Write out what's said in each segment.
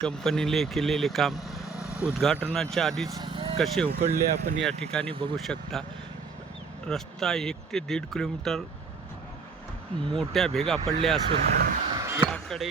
कंपनीने केलेले काम उद्घाटनाच्या आधीच कसे उकडले आपण या ठिकाणी बघू शकता. रस्ता एक ते दीड किलोमीटर मोठ्या भेगा पडल्या असून याकडे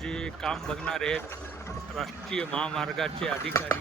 जे काम बघणारे आहेत राष्ट्रीय महामार्गाचे अधिकारी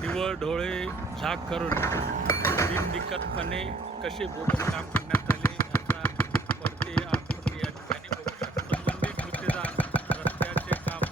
निवळ डोळे झाक करून बिनदिक्कतपणे कसे बोगस काम करण्यात आले याचा वरती आपण या ठिकाणी बघू शकतो संबंधित गुत्तेदार रस्त्याचे काम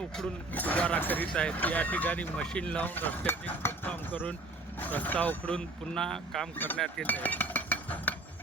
उखडून उकडून उभारा करीत आहेत. या ठिकाणी मशीन लावून रस्त्याचे काम करून रस्ता उकडून पुन्हा काम करण्यात येत आहे.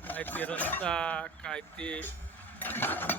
काय ते रस्ता काय ते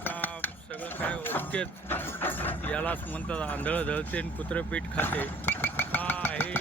काम सगळं काय ओकेच यालाच म्हणतात आंधळं धळते आणि कुत्रपीठ खाते. हा आहे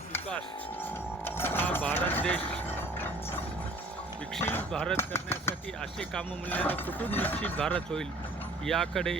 विकास. हा भारत देश. विकसित भारत करण्यासाठी असे कामं म्हणल्यानं कुठून विकसित भारत होईल? याकडे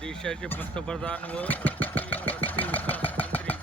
देशाचे पंतप्रधान व रस्ते विकास मंत्री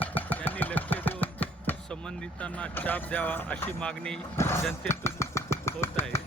यांनी लक्ष देऊन संबंधितांना चाप द्यावा अशी मागणी जनतेतून होत आहे.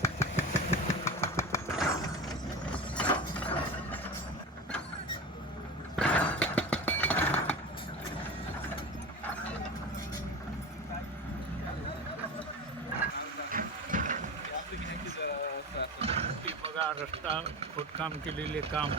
बघा रस्ता खोदकाम केलेले काम.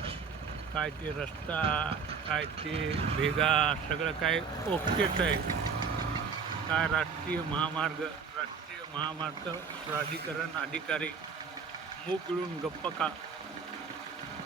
काय ते रस्ता काय ते भेगा सगळं काय ओकेच आहे. काय राष्ट्रीय महामार्ग राष्ट्रीय महामार्ग प्राधिकरण अधिकारी मूग मिळून गप्प का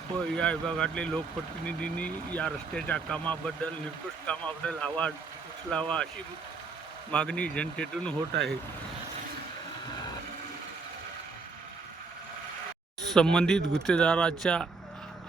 व हो, या विभागातले लोकप्रतिनिधींनी या रस्त्याच्या कामाबद्दल निकृष्ट कामाबद्दल आवाज उचलावा अशी मागणी जनतेतून होत आहे. संबंधित गुत्तेदाराच्या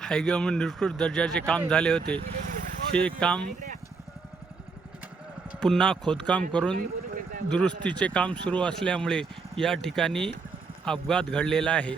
हायगम निकृष्ट दर्जाचे काम झाले होते. हे काम पुन्हा खोदकाम करून दुरुस्तीचे काम सुरू असल्यामुळे या ठिकाणी अपघात घडलेला आहे.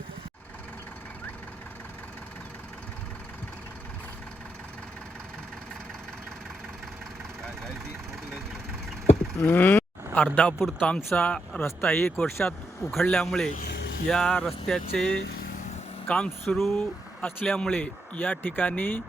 अर्धापूर तामचा रस्ता एक वर्षात उखडल्यामुळे या रस्त्याचे काम सुरू असल्यामुळे या ठिकाणी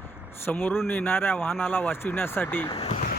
समोरून येणाऱ्या वाहनाला वाचविण्यासाठी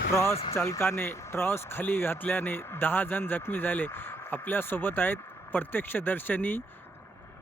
ट्रॉस चालकाने ट्रॉस खाली घातल्याने दहा जण जखमी झाले. आपल्यासोबत आहेत प्रत्यक्षदर्शनी.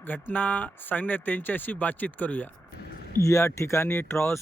घटना सांगण्यात त्यांच्याशी बातचीत करूया. या ठिकाणी ट्रॉस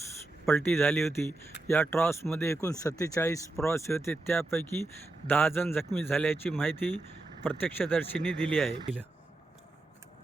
पलटी झाली होती. या ट्रॉसमध्ये एकूण सत्तेचाळीस प्रवासी होते. त्यापैकी दहा जण जखमी झाल्याची माहिती प्रत्यक्षदर्शींनी दिली आहे.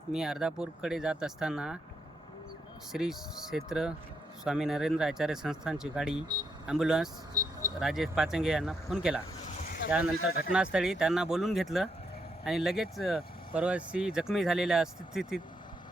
मी अर्धापूरकडे जात असताना श्री क्षेत्र स्वामी नरेंद्र आचार्य संस्थानची गाडी ॲम्ब्युलन्स राजेश पाचंगे यांना फोन केला. त्यानंतर घटनास्थळी त्यांना बोलून घेतलं आणि लगेच प्रवासी जखमी झालेल्या स्थितीत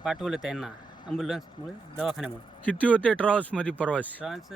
पाठवलं त्यांना ॲम्ब्युलन्समुळे दवाखान्यामुळे. किती होते ट्रॉसमध्ये प्रवासी? ट्रान्स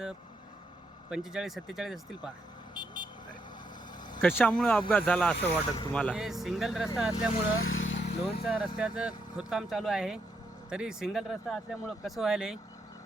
पंचेचाळीस सत्तेचाळीस असतील पा कशामुळे अपघात झाला असं वाटत तुम्हाला? हे सिंगल रस्ता असल्यामुळं लोणचा रस्त्याचं खोदकाम चालू आहे. तरी सिंगल रस्ता असल्यामुळं कसं व्हायलं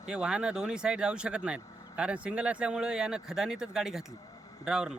हे वाहनं दोन्ही साईड जाऊ शकत नाहीत. कारण सिंगल असल्यामुळं यानं खदानीतच गाडी घातली ड्रायव्हरनं.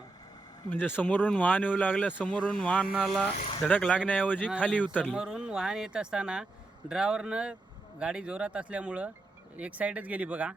म्हणजे समोरून वाहन येऊ लागलं समोरून वाहनाला धडक लागण्याऐवजी खाली उतरली. समोरून वाहन येत असताना ड्रायव्हरनं गाडी जोरात असल्यामुळं एक साईडच गेली बघा.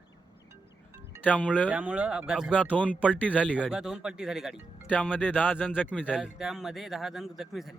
त्यामुळं त्यामुळं अपघात झाला. अपघात होऊन पलटी झाली गाडी. अपघात होऊन पलटी झाली गाडी. त्यामध्ये दहा जण जखमी त्या- झाले. त्यामध्ये दहा जण जखमी झाले.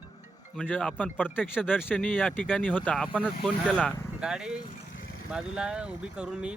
म्हणजे आपण प्रत्यक्षदर्शनी या ठिकाणी होता. आपणच फोन केला. गाडी बाजूला उभी करून मी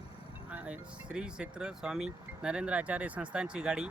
श्री क्षेत्र स्वामी नरेंद्र आचार्य संस्थानची गाडी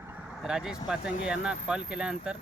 राजेश पाचंगे यांना कॉल केल्यानंतर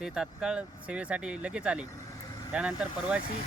ते तात्काळ सेवेसाठी लगेच आले. त्यानंतर प्रवासी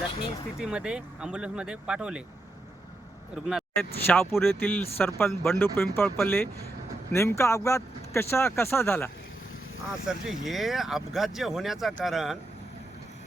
जखमी स्थितीमध्ये ॲम्ब्युलन्समध्ये पाठवले. रुग्णात शहापूर येथील सरपंच बंडू पिंपळपल्ले नेमका अपघात कशा कसा झाला? हां सरजी हे अपघात जे होण्याचं कारण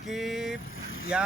की या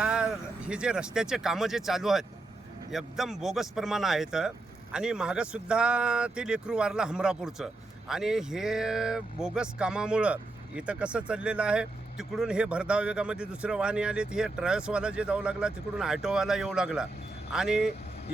हे जे रस्त्याचे कामं जे चालू आहेत एकदम बोगस प्रमाण आहेत आणि मागंसुद्धा ते लेकरू वारला हमरापूरचं. आणि हे बोगस कामामुळं इथं कसं चाललेलं आहे तिकडून हे भरधाव वेगामध्ये दुसरं वाहने आले हे ट्रॅव्हल्सवाला जे जाऊ लागला तिकडून ऑटोवाला येऊ लागला. आणि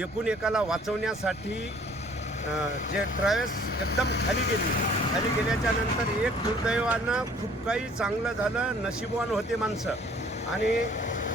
एकूण एकाला वाचवण्यासाठी जे ट्रॅव्हल्स एकदम खाली गेली. खाली गेल्याच्यानंतर एक दुर्दैवानं खूप काही चांगलं झालं नशीबवान होते माणसं. आणि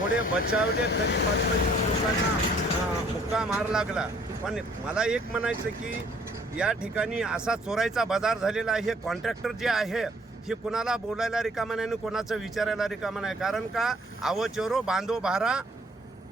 थोडे बचावले तरी पाच पंचवीस लोकांना मुक्का मार लागला. पण मला एक म्हणायचं की या ठिकाणी असा चोरायचा बाजार झालेला आहे हे कॉन्ट्रॅक्टर जे आहे हे कुणाला बोलायला रिकामा नाही आणि कोणाचं विचारायला रिकामा नाही. कारण का आवो चोरो बांधो भारा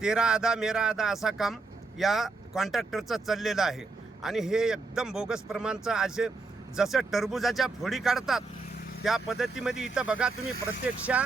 तेरा आदा मेरा आदा असा काम या कॉन्ट्रॅक्टरचं चाललेलं आहे. आणि हे एकदम बोगस प्रमाणचं असे जसं टरबुजाच्या फोडी काढतात त्या पद्धतीमध्ये इथं बघा तुम्ही प्रत्यक्षा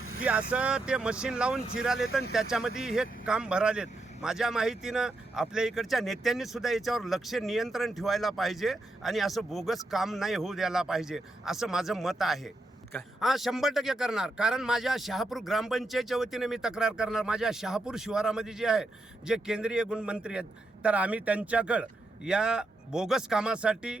की असं ते मशीन लावून चिरालेत आणि त्याच्यामध्ये हे काम भरालेत. माझ्या माहितीनं आपल्या इकडच्या नेत्यांनी सुद्धा याच्यावर लक्ष नियंत्रण ठेवायला पाहिजे आणि असं बोगस काम नाही होऊ द्यायला पाहिजे असं माझं मत आहे? हा शंभर टक्के करणार. कारण माझ्या शहापूर ग्रामपंचायतच्या वतीने मी तक्रार करणार. माझ्या शहापूर शिवारामध्ये जे आहे जे केंद्रीय गुणमंत्री आहेत तर आम्ही त्यांच्याकडं या बोगस कामासाठी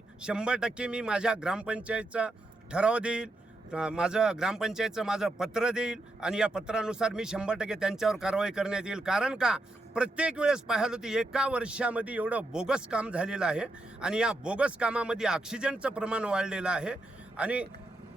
शंभर टक्के मी माझ्या ग्रामपंचायतचा ठराव देईल. माझं ग्रामपंचायतचं माझं पत्र देईल आणि या पत्रानुसार मी शंभर टक्के त्यांच्यावर कारवाई करण्यात येईल. कारण का? प्रत्येक वेळेस पाहिलं होती एका वर्षामध्ये एवढं बोगस काम झालेलं आहे आणि या बोगस कामामध्ये ऑक्सिजनचं प्रमाण वाढलेलं आहे. आणि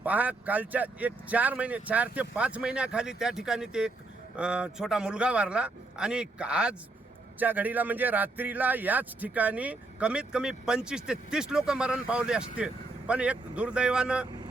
पहा कालच्या एक चार महिने चार ते पाच महिन्याखाली त्या ठिकाणी ते एक छोटा मुलगा वारला आणि आजच्या घडीला म्हणजे रात्रीला याच ठिकाणी कमीत कमी पंचवीस ते तीस लोक मरण पावले असते पण एक दुर्दैवानं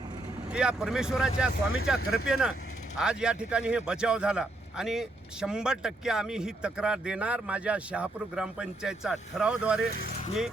की या परमेश्वराच्या स्वामीच्या कृपेनं आज या ठिकाणी हे बचाव झाला. आणि शंभर टक्के आम्ही ही तक्रार देणार. माझ्या शहापूर ग्रामपंचायतचा ठरावद्वारे मी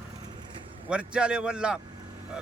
वरच्या लेवलला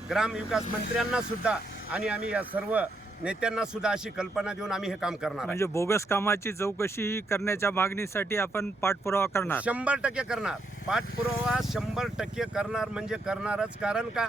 ग्रामविकास मंत्र्यांना सुद्धा आणि आम्ही या सर्व नेत्यांना सुद्धा अशी कल्पना देऊन आम्ही हे काम करणार. म्हणजे बोगस कामाची चौकशी करण्याच्या मागणीसाठी आपण पाठपुरावा करणार. शंभर टक्के करणार. पाठपुरावा शंभर टक्के करणार म्हणजे करणारच. कारण का?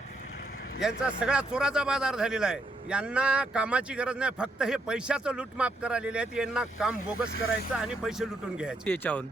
यांचा सगळा चोराचा बाजार झालेला आहे. यांना कामाची गरज नाही फक्त हे पैशाचं लूटमाप करालेले आहेत यांना काम बोगस करायचं आणि पैसे लुटून घ्यायचे. याच्यावरून.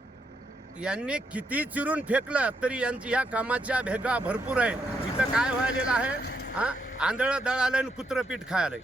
यांनी किती चिरून फेकलं तरी यांची ह्या कामाच्या भेगा भरपूर आहे इथं काय व्हायलेलं आहे? हा? आंधळं दळालं आणि कुत्रं पीठ खायलंय.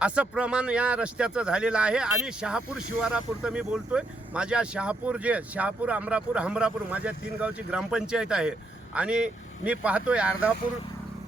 असं प्रमाण या रस्त्याचं झालेलं आहे आणि शहापूर शिवारापुरतं मी बोलतोय. माझ्या शहापूर जे शहापूर अमरापूर हमरापूर माझ्या तीन गावची ग्रामपंचायत आहे. आणि मी पाहतोय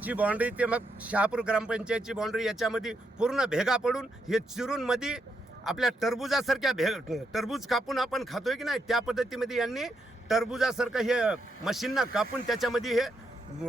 जी बाउंड्री ते मग शहापूर ग्रामपंचायतची बाउंड्री याच्यामध्ये पूर्ण भेगा पडून हे चिरूनमध्ये आपल्या टरबुजासारख्या भेग टरबूज कापून आपण खातोय की नाही त्या पद्धतीमध्ये यांनी टरबुजासारखं हे मशीनना कापून त्याच्यामध्ये हे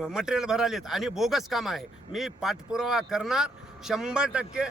मटेरियल भरालेत. आणि बोगस काम आहे. मी पाठपुरावा करणार शंभर टक्के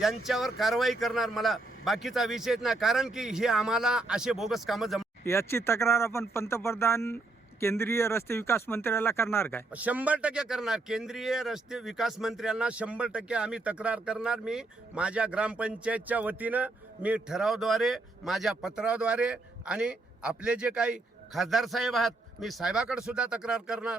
यांच्यावर कारवाई करणार. मला बाकीचा विषय नाही कारण की हे आम्हाला असे बोगस कामं जम याची तक्रार आपण पंतप्रधान केंद्रीय रस्ते विकास मंत्र्याला करणार काय? शंभर टक्के करणार. केंद्रीय रस्ते विकास मंत्र्यांना शंभर टक्के आम्ही तक्रार करणार. मी माझ्या ग्रामपंचायतच्या वतीनं मी ठरावद्वारे माझ्या पत्राद्वारे आणि आपले जे काही खासदार साहेब आहात मी साहेबाकडे सुद्धा तक्रार करणार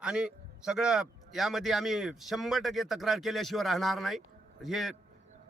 आणि सगळं यामध्ये आम्ही शंभर टक्के तक्रार केल्याशिवाय राहणार नाही. हे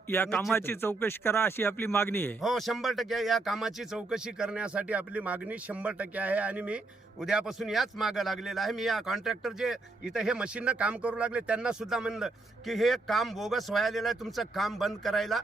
या. कामाची चौकशी करा अशी आपली मागणी आहे. हो शंभर टक्के या कामाची चौकशी करण्यासाठी आपली मागणी शंभर टक्के आहे आणि मी उद्यापासून याच मागं लागलेला आहे. मी या कॉन्ट्रॅक्टर जे इथं हे मशीननं काम करू लागले त्यांना सुद्धा म्हणलं की हे काम बोगस व्हायलेलं आहे तुमचं काम बंद करायला.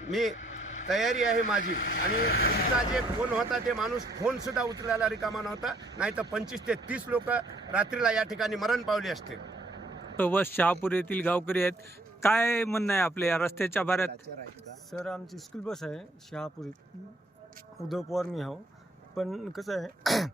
मी तयारी आहे माझी आणि तुमचा जे फोन होता ते माणूस फोन सुद्धा उचलायला रिकामा नव्हता. नाही तर पंचवीस ते तीस लोक रात्रीला या ठिकाणी मरण पावले असते. व शहापूर येथील गावकरी आहेत. काय म्हणणं आहे आपल्या या रस्त्याच्या भाऱ्यात सर आमची स्कूल बस आहे शहापुरीत उद्धव पवार मी आहो. पण कसं आहे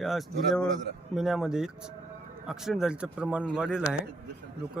या गेल्या महिन्यामध्येच ॲक्सिडेंट झाल्याचं प्रमाण वाढलेलं आहे. लोक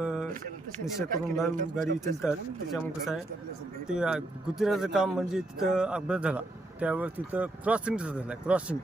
निश्चय करून दारू गाडी चालतात. त्याच्यामुळे कसं आहे ते गुजराचं काम म्हणजे तिथं अपघात झाला. त्यावेळेस तिथं क्रॉसिंगचं झालं आहे क्रॉसिंग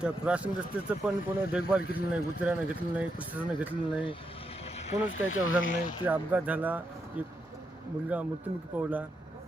त्या क्रॉसिंग रस्त्याचं पण कोणी देखभाल केली नाही गुजरानं घेतलं नाही प्रशासनानं घेतलं नाही कोणच काही त्यावर झालं नाही. ते अपघात झाला एक मुलगा मृत्युमुखी पावला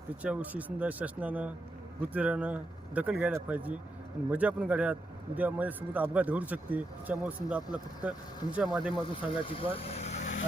त्याच्याविषयी समजा शासनानं गुजरानं दखल घ्यायला पाहिजे. आणि माझ्या पण गाड्यात उद्या माझ्यासोबत अपघात घडू शकते. त्याच्यामुळे समजा आपलं फक्त तुमच्या माध्यमातून सांगायची किंवा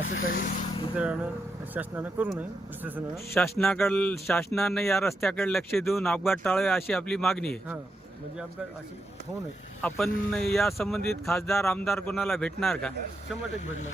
असं काही गुजरानं शासनानं करू नये प्रशासनानं. शासनाकडे शासनानं या रस्त्याकडे लक्ष देऊन अपघात टाळावे अशी आपली मागणी आहे. हां. म्हणजे अपघात अशी होऊ नये. आपण या संबंधित खासदार आमदार कोणाला भेटणार का? शंभर टक्के भेटणार.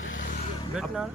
भेटणार.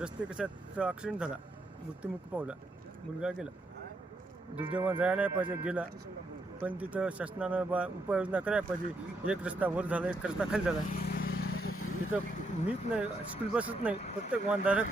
रस्ते कशात ॲक्सिडेंट झाला मृत्युमुखी पावला मुलगा गेला. दुर्दैवानं जायला नाही पाहिजे गेला. पण तिथं शासनानं बा उपाययोजना करायला पाहिजे. एक रस्ता वर झाला एक रस्ता खाली झाला. तिथं मीच नाही स्कूल बसच नाही. प्रत्येक वाहनधारक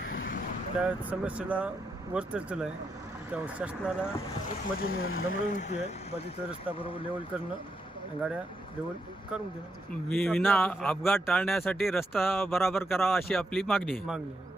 त्या समस्येला वर चलचलं आहे. त्यावर शासनाला खूप माझी नम्र विनंती आहे बा तिथं रस्ता बरोबर लेवल करणं गाड्या लेवल करून देणार वि- विना अपघात टाळण्यासाठी रस्ता बराबर करावा अशी आपली मागणी आहे. मागणी आहे.